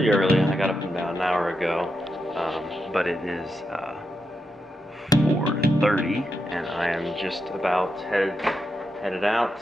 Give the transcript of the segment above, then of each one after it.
pretty early. I got up about an hour ago, um, but it is uh, 4.30 and I am just about headed, headed out.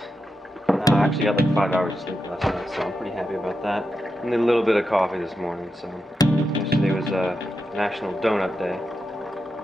Uh, I actually got like five hours of sleep last night, so I'm pretty happy about that. And a little bit of coffee this morning, so yesterday was uh, National Donut Day.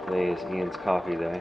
Today is Ian's Coffee Day.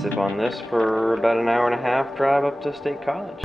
Sip on this for about an hour and a half drive up to State College.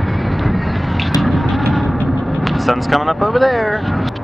Sun's coming up over there.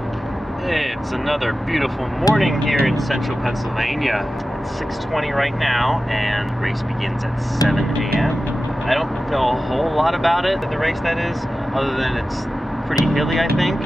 It's another beautiful morning here in central Pennsylvania. It's 6.20 right now and the race begins at 7 a.m. I don't know a whole lot about it, the race that is, other than it's pretty hilly I think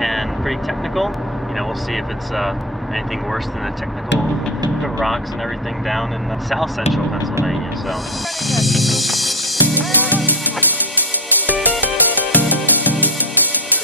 and pretty technical. You know, we'll see if it's uh, anything worse than the technical rocks and everything down in south central Pennsylvania. So.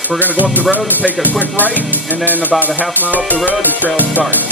We're going to go up the road and take a quick right, and then about a half mile up the road, the trail starts.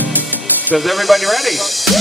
So is everybody ready? Yeah.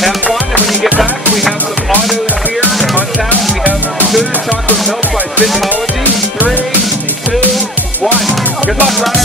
Have fun, and when you get back, we have some Otto's here on tap. We have Bitter Chocolate Milk by Fitology. Three, two, one. Good luck, runners.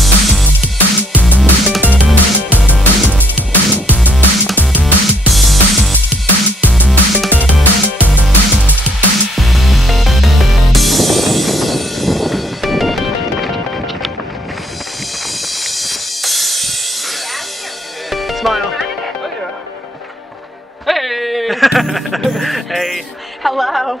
Hey! Hello.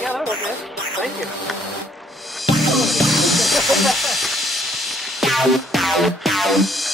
Yeah, that'll man. Thank you.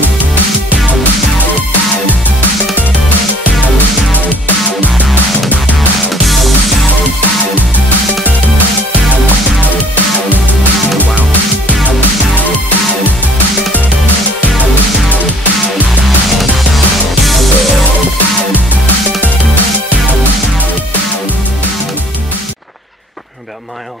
About mile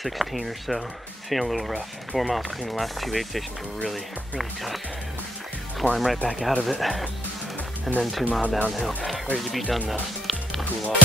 16 or so. Feeling a little rough. Four miles between the last two aid stations were really, really tough. Climb right back out of it, and then two mile downhill. Ready to be done though. Cool off.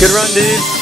Good run, dude.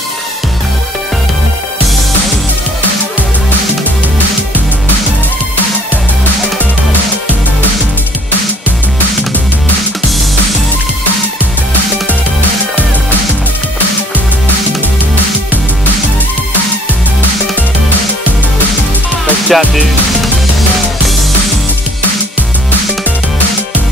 job, dude.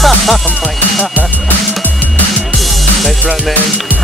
oh my god. Nice run, man.